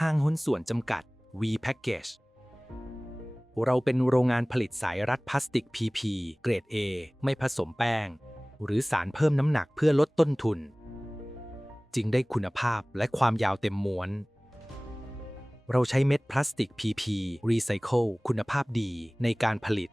ห้างหุ้นส่วนจำกัด V Package เราเป็นโรงงานผลิตสายรัดพลาสติก PP เกรด A ไม่ผสมแป้ง หรือสารเพิ่มน้ำหนักเพื่อลดต้นทุน จึงได้คุณภาพและความยาวเต็มม้วน เราใช้เม็ดพลาสติก PP รีไซเคิลคุณภาพดีในการผลิต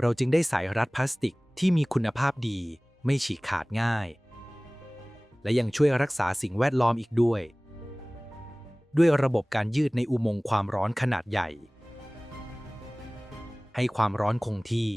เราจึงได้สายรัดพลาสติกที่มีคุณภาพดีไม่ฉีกขาดง่าย และยังช่วยรักษาสิ่งแวดล้อมอีกด้วย ด้วยระบบการยืดในอุโมงค์ความร้อนขนาดใหญ่ ให้ความร้อนคงที่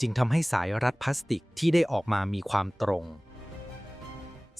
จึงทำให้สายรัดพลาสติกที่ได้ออกมามีความตรง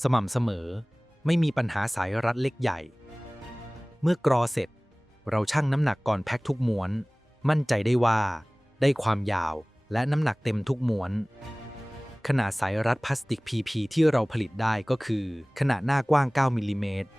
สม่ำเสมอไม่มีปัญหาสายรัดเล็กใหญ่ เมื่อกรอเสร็จ เราชั่งน้ำหนักก่อนแพ็คทุกม้วน มั่นใจได้ว่า ได้ความยาวและน้ำหนักเต็มทุกม้วน ขนาดสายรัดพลาสติก PP ที่เราผลิตได้ก็คือ ขนาดหน้ากว้าง 9มิลลิเมตร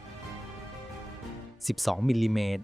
12มิลลิเมตร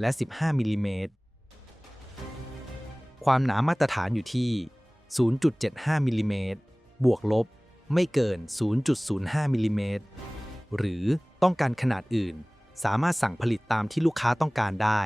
และ 15มิลลิเมตรความหนามาตรฐานอยู่ที่ 0.75มิลลิเมตรบวกลบไม่เกิน 0.05มิลลิเมตรหรือต้องการขนาดอื่น สามารถสั่งผลิตตามที่ลูกค้าต้องการได้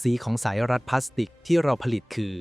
สีของสายรัดพลาสติกที่เราผลิตคือ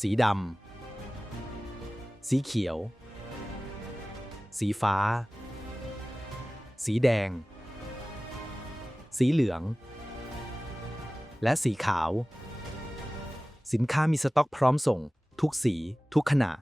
สีดำ สีเขียว สีฟ้า สีแดง สีเหลือง และสีขาว สินค้ามีสต็อกพร้อมส่ง ทุกสี ทุกขนาด